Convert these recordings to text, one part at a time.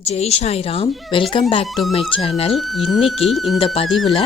Jai Sairam welcome back to my channel இன்னைக்கு இந்த பதிவில்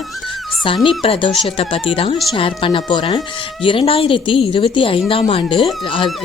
சனி பிரதோஷத்தை பற்றி தான் ஷேர் பண்ண போகிறேன் இரண்டாயிரத்தி இருபத்தி ஐந்தாம் ஆண்டு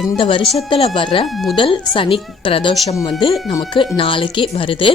இந்த வருஷத்தில் வர்ற முதல் சனி பிரதோஷம் வந்து நமக்கு நாளைக்கு வருது.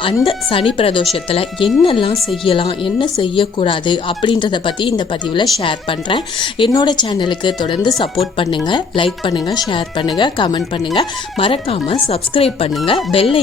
அந்த சனி பிரதோஷத்தில் என்னெல்லாம் செய்யலாம் என்ன செய்யக்கூடாது அப்படின்றத பற்றி இந்த பதிவில் ஷேர் பண்ணுறேன் என்னோட சேனலுக்கு தொடர்ந்து சப்போர்ட் பண்ணுங்கள் லைக் பண்ணுங்கள் ஷேர் பண்ணுங்கள் கமெண்ட் பண்ணுங்கள் மறக்காமல் சப்ஸ்கிரைப் பண்ணுங்கள் பெல்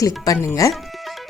கிளிக் பண்ணுங்கள்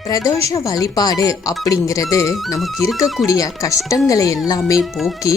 பிரதோஷ வழிபாடு அப்படிங்கிறது நமக்கு இருக்கக்கூடிய கஷ்டங்களை எல்லாமே போக்கி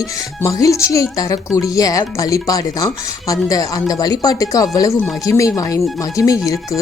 மகிழ்ச்சியை தரக்கூடிய வழிபாடு தான். அந்த அந்த வழிபாட்டுக்கு அவ்வளவு மகிமை வாய் மகிமை இருக்கு.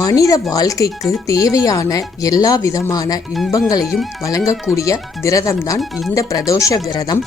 மனித வாழ்க்கைக்கு தேவையான எல்லா விதமான இன்பங்களையும் வழங்கக்கூடிய விரதம் தான் இந்த பிரதோஷ விரதம்.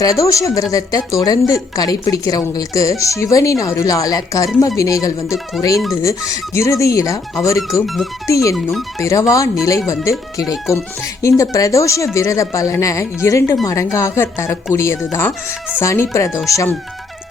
பிரதோஷ விரதத்தை தொடர்ந்து கடைபிடிக்கிறவங்களுக்கு சிவனின் அருளால் கர்ம வினைகள் வந்து குறைந்து இறுதியில் அவருக்கு முக்தி என்னும் பிறவா நிலை வந்து கிடைக்கும். இந்த பிரதோஷ விரத பலனை இரண்டு மடங்காக தரக்கூடியது தான் சனி பிரதோஷம்.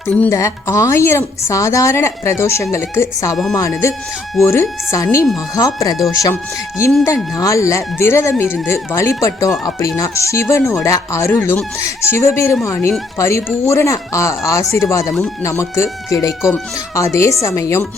இந்த ஆயிரம் சாதாரண பிரதோஷங்களுக்கு சமமானது ஒரு சனி மகா பிரதோஷம். இந்த நாளில் விரதம் இருந்து வழிபட்டோம் அப்படின்னா சிவனோட அருளும் சிவபெருமானின் பரிபூரண ஆ- ஆசீர்வாதமும் நமக்கு கிடைக்கும். அதே சமயம்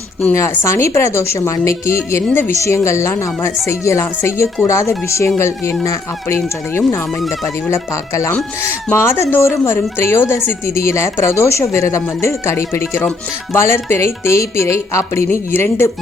சனி பிரதோஷம் அன்னைக்கு எந்த விஷயங்கள்லாம் நாம் செய்யலாம் செய்யக்கூடாத விஷயங்கள் என்ன அப்படின்றதையும் நாம் இந்த பதிவில் பார்க்கலாம். மாதந்தோறும் வரும் திரையோதசி திதியில் பிரதோஷ விரதம் வந்து கடைபிடிக்கிறோம். வளர்ப்பிறை தேய்பிறை அப்படின்னு இரண்டு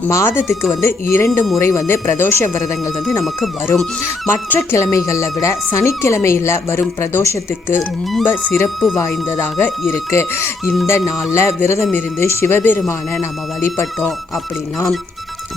மாதத்துக்கு வந்து இரண்டு முறை வந்து பிரதோஷ விரதங்கள் வந்து நமக்கு வரும். மற்ற கிழமைகளில் விட சனிக்கிழமையில் வரும் பிரதோஷத்துக்கு ரொம்ப சிறப்பு வாய்ந்ததாக இருக்கு. இந்த நாளில் விரதம் இருந்து சிவபெருமானை நம்ம வழிபட்டோம் அப்படின்னா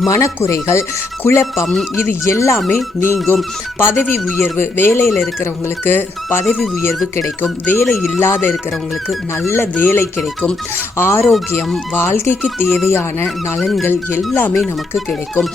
மனக்குறைகள் குழப்பம் இது எல்லாமே நீங்கும். பதவி உயர்வு வேலையில் இருக்கிறவங்களுக்கு பதவி உயர்வு கிடைக்கும். வேலை இல்லாத இருக்கிறவங்களுக்கு நல்ல வேலை கிடைக்கும். ஆரோக்கியம் வாழ்க்கைக்கு தேவையான நலன்கள் எல்லாமே நமக்கு கிடைக்கும்.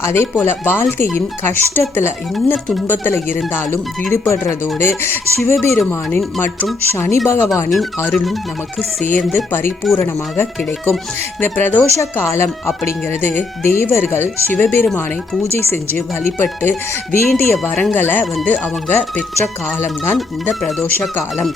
அதே போல் வாழ்க்கையின் கஷ்டத்தில் என்ன துன்பத்தில் இருந்தாலும் விடுபடுறதோடு சிவபெருமானின் மற்றும் சனி பகவானின் அருளும் நமக்கு சேர்ந்து பரிபூரணமாக கிடைக்கும். இந்த பிரதோஷ காலம் அப்படிங்கிறது தேவர்கள் சிவபெருமானை பூஜை செஞ்சு வழிபட்டு வேண்டிய வரங்களை வந்து அவங்க பெற்ற காலம்தான் இந்த பிரதோஷ காலம்.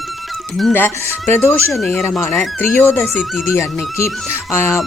இந்த பிரதோஷ நேரமான திரியோதசி திதி அன்னைக்கு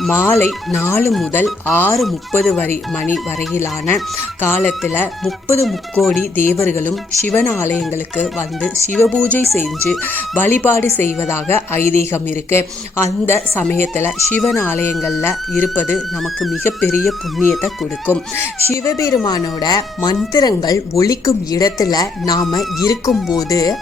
மாலை நாலு முதல் ஆறு முப்பது வரி மணி வரையிலான காலத்தில் முப்பது முக்கோடி தேவர்களும் சிவன் ஆலயங்களுக்கு வந்து சிவபூஜை செஞ்சு வழிபாடு செய்வதாக ஐதீகம் இருக்கு. அந்த சமயத்தில் சிவன் ஆலயங்களில் இருப்பது நமக்கு மிகப்பெரிய புண்ணியத்தை கொடுக்கும். சிவபெருமானோட மந்திரங்கள் ஒழிக்கும் இடத்துல நாம இருக்கும்போது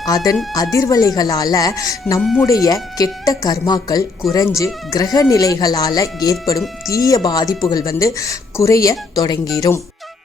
அதன் அதிர்வலைகளால் நம்முடைய கெட்ட கர்மாக்கள் குறைஞ்சு கிரக நிலைகளால் ஏற்படும் தீய பாதிப்புகள் வந்து குறைய தொடங்கிடும்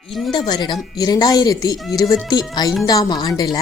இந்த வருடம் இரண்டாயிரத்தி இருபத்தி ஐந்தாம் ஆண்டில்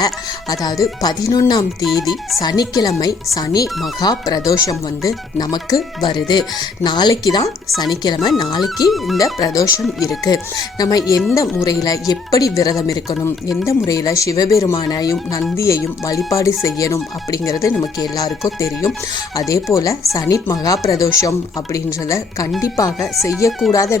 அதாவது பதினொன்றாம் தேதி சனிக்கிழமை சனி மகா பிரதோஷம் வந்து நமக்கு வருது. நாளைக்கு தான் சனிக்கிழமை நாளைக்கு இந்த பிரதோஷம் இருக்குது நம்ம எந்த முறையில் எப்படி விரதம் இருக்கணும் எந்த முறையில் சிவபெருமானையும் நந்தியையும் வழிபாடு செய்யணும் அப்படிங்கிறது நமக்கு எல்லாருக்கும் தெரியும். அதே போல் சனி மகா பிரதோஷம் அப்படின்றத கண்டிப்பாக செய்யக்கூடாத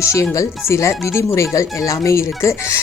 விஷயங்கள் சில விதிமுறைகள் எல்லாமே இருக்கு.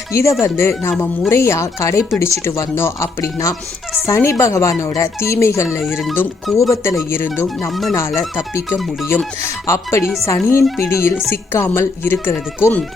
இதை வந்து நாம் முறையாக கடைபிடிச்சிட்டு வந்தோம் அப்படின்னா சனி பகவானோட தீமைகளில் இருந்தும் கோபத்தில் இருந்தும் நம்மளால தப்பிக்க முடியும். அப்படி சனியின் பிடியில் சிக்காமல் இருக்கிறதுக்கும்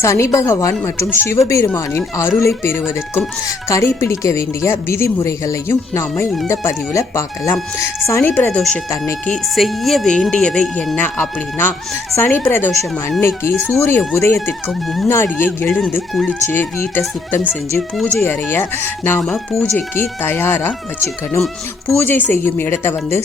சனி பகவான் மற்றும் சிவபெருமானின் அருளை பெறுவதற்கும் கடைபிடிக்க வேண்டிய விதிமுறைகளையும் நாம் இந்த பதிவில் பார்க்கலாம். சனி பிரதோஷத்து அன்னைக்கு செய்ய வேண்டியவை என்ன அப்படின்னா சனி பிரதோஷம் அன்னைக்கு சூரிய உதயத்திற்கு முன்னாடியே எழுந்து குளிச்சு வீட்டை சுத்தம் செஞ்சு பூஜை அறைய நாம் பூஜைக்கு தயாராக வச்சுக்கணும். பூஜை செய்யும் இடத்த வந்து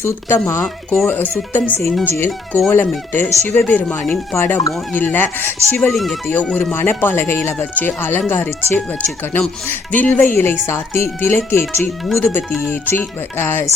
சுத்தமாக கோ சுத்தம் செஞ்சு கோலமிட்டு சிவபெருமானின் படமோ இல்லை சிவலிங்கத்தையோ ஒரு மணப்பலகையில் வச்சு அலங்காரித்து வச்சுக்கணும். வில்வ இலை சாத்தி விளக்கேற்றி ஊதுபத்தி ஏற்றி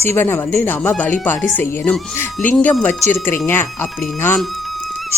சிவனை வந்து நாம் வழிபாடு செய்யணும். லிங்கம் வச்சிருக்கிறீங்க அப்படின்னா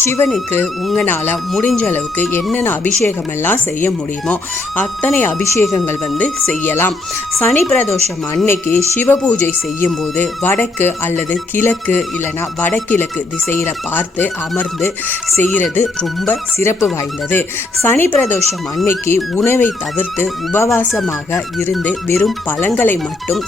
சிவனுக்கு உங்களால் முடிஞ்ச அளவுக்கு என்னென்ன அபிஷேகம் எல்லாம் செய்ய முடியுமோ அத்தனை அபிஷேகங்கள் வந்து செய்யலாம். சனி பிரதோஷம் அன்னைக்கு சிவ பூஜை செய்யும்போது வடக்கு அல்லது கிழக்கு இல்லைன்னா வடகிழக்கு திசையில் பார்த்து அமர்ந்து செய்கிறது ரொம்ப சிறப்பு வாய்ந்தது. சனி பிரதோஷம் அன்னைக்கு உணவை தவிர்த்து உபவாசமாக இருந்து வெறும் பழங்களை மட்டும்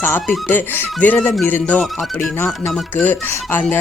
சாப்பிட்டு விரதம் இருந்தோம் அப்படின்னா நமக்கு அந்த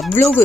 அவ்வளவு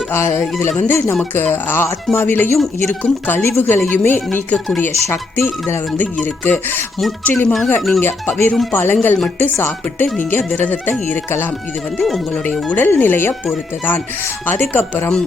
இதில் வந்து நமக்கு ஆத்மாவிலையும் இருக்கும் கழிவுகளையுமே நீக்கக்கூடிய சக்தி இதில் வந்து இருக்கு. முற்றிலுமாக நீங்கள் வெறும் பழங்கள் மட்டும் சாப்பிட்டு நீங்கள் விரதத்தை இருக்கலாம். இது வந்து உங்களுடைய உடல்நிலையை பொறுத்து தான் அதுக்கப்புறம்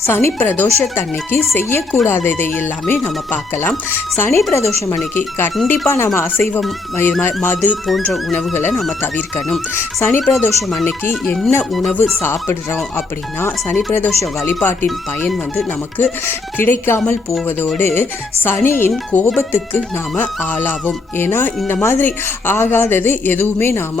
சனி பிரதோஷத்தன்னைக்கு செய்யக்கூடாததை எல்லாமே நம்ம பார்க்கலாம். சனி பிரதோஷம் அன்னைக்கு கண்டிப்பாக நம்ம அசைவம் ம- மது போன்ற உணவுகளை நம்ம தவிர்க்கணும். சனி பிரதோஷம் அன்னைக்கு என்ன உணவு சாப்பிட்றோம் அப்படின்னா சனி பிரதோஷ வழிபாட்டின் பயன் வந்து நமக்கு கிடைக்காமல் போவதோடு சனியின் கோபத்துக்கு நாம் ஆளாவோம். ஏன்னா இந்த மாதிரி ஆகாதது எதுவுமே நாம்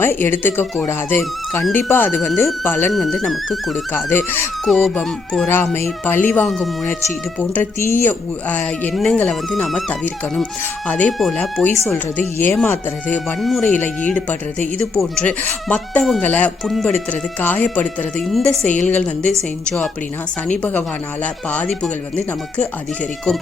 எடுத்துக்க கூடாது கண்டிப்பாக அது வந்து பலன் வந்து நமக்கு கொடுக்காது. கோபம் பொறாமை பழிவாங்கும் உணர்ச்சி இது போன்ற தீய உ- எண்ணங்களை வந்து நாம் தவிர்க்கணும். அதே போல் பொய் சொல்கிறது ஏமாத்துறது வன்முறையில் ஈடுபடுறது இது போன்று மற்றவங்களை புண்படுத்துறது காயப்படுத்துறது இந்த செயல்கள் வந்து செஞ்சோம் அப்படின்னா சனி பகவானால் பாதிப்புகள் வந்து நமக்கு அதிகரிக்கும்.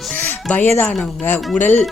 வயதானவங்க உடல்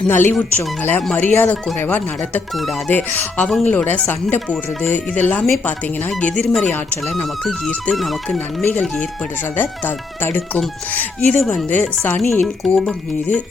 நலிவுற்றவங்களை மரியாதை குறைவாக நடத்தக்கூடாது. அவங்களோட சண்டை போடுறது இதெல்லாமே பார்த்திங்கன்னா எதிர்மறை ஆற்றலை நமக்கு ஈர்த்து நமக்கு நன்மைகள் ஏற்படுறத த தடுக்கும். இது வந்து சனியின் கோபம் மீது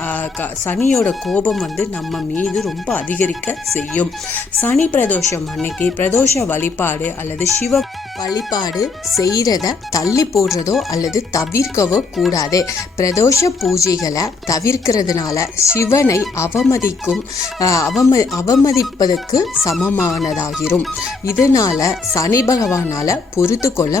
க- சனியோட கோபம் வந்து நம்ம மீது ரொம்ப அதிகரிக்க செய்யும். சனி பிரதோஷம் அன்னைக்கு பிரதோஷ வழிபாடு அல்லது சிவ வழிபாடு செய்கிறத தள்ளி போடுறதோ அல்லது தவிர்க்கவோ கூடாது. பிரதோஷ பூஜைகளை தவிர்க்கிறதுனால சிவ சிவனை அவமதிக்கும் அவம அவமதிப்பதற்கு சமமானதாகிரும். இதனால சனி பகவானால பொறுத்து கொள்ள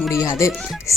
முடியாது.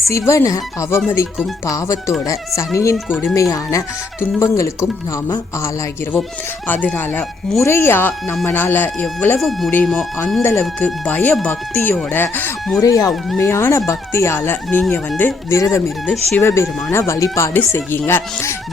சிவனை அவமதிக்கும் பாவத்தோட சனியின் கொடுமையான துன்பங்களுக்கும் நாம ஆளாகிறோம். அதனால முறையா நம்மனால எவ்வளவு முடியுமோ அந்த அளவுக்கு பயபக்தியோட முறையா உண்மையான பக்தியால நீங்க வந்து விரதம் இருந்து சிவபெருமான வழிபாடு செய்யுங்க.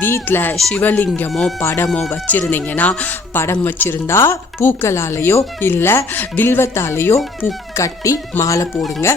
வீட்டில் சிவலிங்கமோ படமோ வச்சிருந்தீங்கன்னா படம் வச்சிருந்தா பூக்களாலேயோ இல்லை வில்வத்தாலேயோ பூ கட்டி மாலை போடுங்க.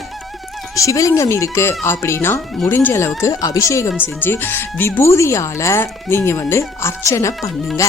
சிவலிங்கம் இருக்கு அப்படின்னா முடிஞ்ச அளவுக்கு அபிஷேகம் செஞ்சு விபூதியால நீங்க வந்து அர்ச்சனை பண்ணுங்க.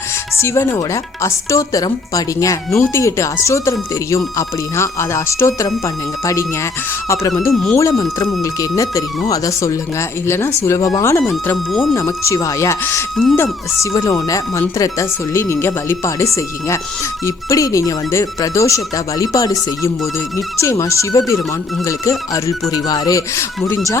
சிவனோட அஷ்டோத்தரம் படிங்க. நூற்றி எட்டு அஷ்டோத்தரம் தெரியும் அப்படின்னா அதை அஷ்டோத்தரம் பண்ணுங்க படிங்க. அப்புறம் வந்து மூல மந்திரம் உங்களுக்கு என்ன தெரியுமோ அதை சொல்லுங்க. இல்லைன்னா சுலபமான மந்திரம் ஓம் நமச்சிவாய. இந்த சிவனோட மந்திரத்தை சொல்லி நீங்க வழிபாடு செய்யுங்க. இப்படி நீங்க வந்து பிரதோஷத்தை வழிபாடு செய்யும்போது நிச்சயமா சிவபெருமான் உங்களுக்கு அருள் புரிவார். முடிஞ்சா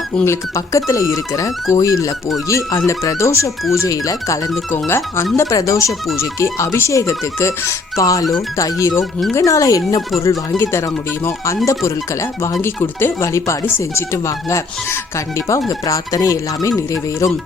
உங்களுக்கு பக்கத்தில் இருக்கிற கோயிலில் போய் அந்த பிரதோஷ பூஜையில் கலந்துக்கோங்க. அந்த பிரதோஷ பூஜைக்கு அபிஷேகத்துக்கு பாலோ தயிரோ உங்களால் என்ன பொருள் வாங்கி தர முடியுமோ அந்த பொருட்களை வாங்கி கொடுத்து வழிபாடு செஞ்சுட்டு வாங்க. கண்டிப்பாக உங்கள் பிரார்த்தனை எல்லாமே நிறைவேறும்.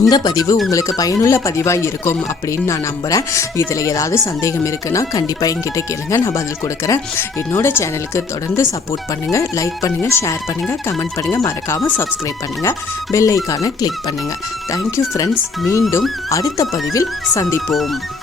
இந்த பதிவு உங்களுக்கு பயனுள்ள பதிவாக இருக்கும் அப்படின்னு நான் நம்புகிறேன் இதில் ஏதாவது சந்தேகம் இருக்குன்னா கண்டிப்பாக என்கிட்ட கேளுங்க. நான் பதில் கொடுக்குறேன். என்னோட சேனலுக்கு தொடர்ந்து சப்போர்ட் பண்ணுங்கள் லைக் பண்ணுங்கள் ஷேர் பண்ணுங்கள் கமெண்ட் பண்ணுங்கள் மறக்காமல் சப்ஸ்கிரைப் பண்ணுங்கள் பெல் ஐக்கானை கிளிக் பண்ணுங்கள் தேங்க்யூ ஃப்ரெண்ட்ஸ் மீண்டும் அடுத்த பதிவில் சந்திப்போம்.